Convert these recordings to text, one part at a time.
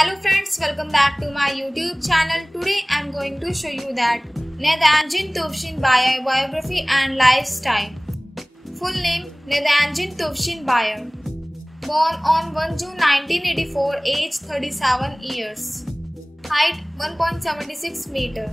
Hello friends, welcome back to my YouTube channel. Today I am going to show you that Naidangiin Tüvshinbayar biography and lifestyle. Full name Naidangiin Tüvshinbayar. Born on 1 June 1984, age 37 years. Height 1.76 meter.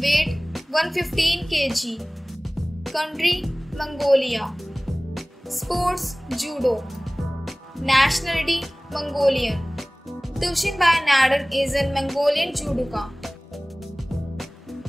Weight 115 kg. Country Mongolia. Sports Judo. Nationality Mongolian. Tüvshinbayar Naidan is a Mongolian judoka.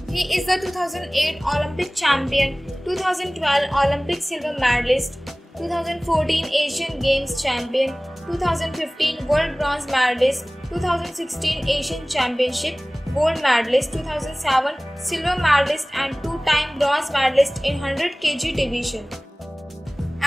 He is the 2008 Olympic champion, 2012 Olympic silver medalist, 2014 Asian Games champion, 2015 World bronze medalist, 2016 Asian Championship gold medalist, 2007 silver medalist and two-time bronze medalist in 100 kg division.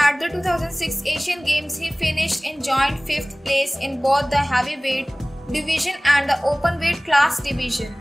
At the 2006 Asian Games, he finished in joint 5th place in both the heavyweight division and the open weight class division.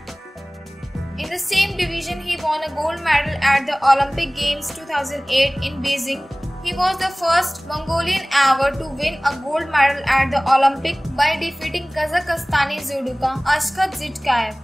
In the same division, he won a gold medal at the Olympic Games 2008 in Beijing. He was the first Mongolian ever to win a gold medal at the Olympic by defeating Kazakhstani judoka Askhat Zhitkeyev.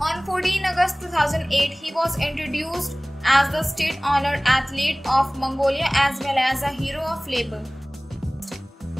On 14 August 2008, he was introduced as the state honored athlete of Mongolia as well as a hero of labor.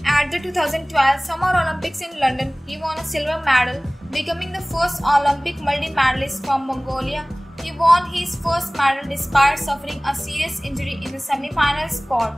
At the 2012 Summer Olympics in London, he won a silver medal, becoming the first Olympic multi-medalist from Mongolia. He won his first medal despite suffering a serious injury in the semi-final spot.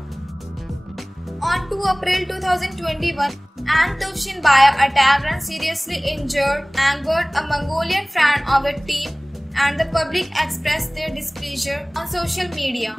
On 2 April 2021, An Tüvshinbayar attacked and seriously injured, angered a Mongolian fan of the team and the public expressed their displeasure on social media.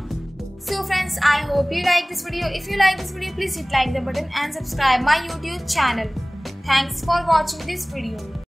So friends, I hope you like this video. If you like this video, please hit like the button and subscribe my YouTube channel. Thanks for watching this video.